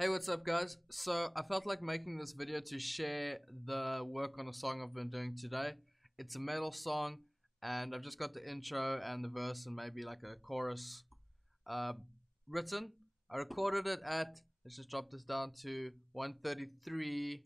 Hey, what's up, guys? So, I felt like making this video to share the work on a song I've been doing today. It's a metal song, and I've just got the intro and the verse and maybe like a chorus uh, written. I recorded it at, let's just drop this down to 133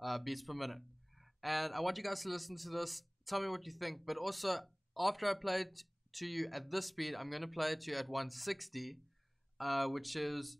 uh, beats per minute. And I want you guys to listen to this, tell me what you think, but also after I play it to you at this speed, I'm going to play it to you at 160, uh, which is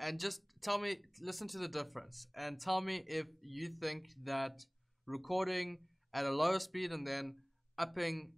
and just tell me listen to the difference and tell me if you think that recording at a lower speed and then upping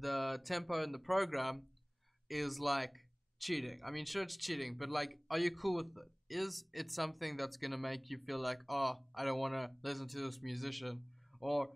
the tempo in the program is like cheating. I mean sure it's cheating but like are you cool with it? Is it something that's going to make you feel like oh i don't want to listen to this musician or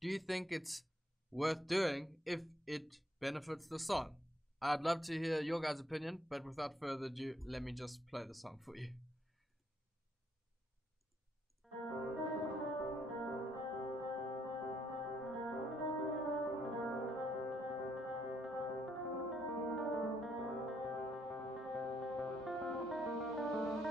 do you think it's worth doing if it benefits the song I'd love to hear your guys' opinion, but without further ado, let me just play the song for you.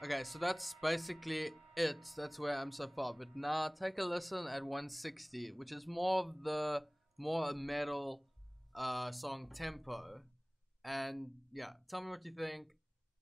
Okay, so that's basically it. That's where I'm so far. But now take a listen at 160, which is more of the more a metal uh, song tempo. And yeah, tell me what you think.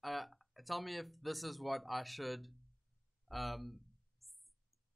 Uh, tell me if this is what I should um,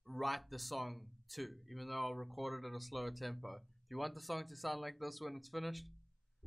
write the song to, even though I'll record it at a slower tempo. If you want the song to sound like this when it's finished,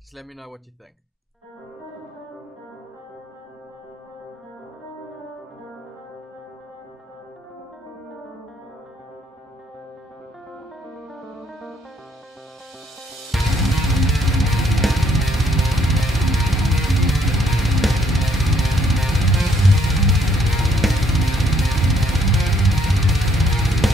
just let me know what you think.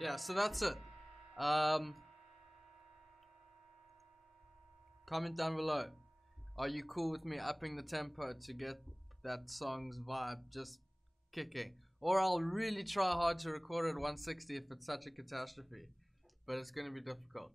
Yeah, so that's it. Um, comment down below. Are you cool with me upping the tempo to get that song's vibe just kicking? Or I'll really try hard to record at 160 if it's such a catastrophe. But it's going to be difficult.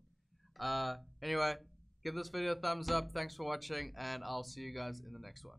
Uh, anyway, give this video a thumbs up. Thanks for watching, and I'll see you guys in the next one.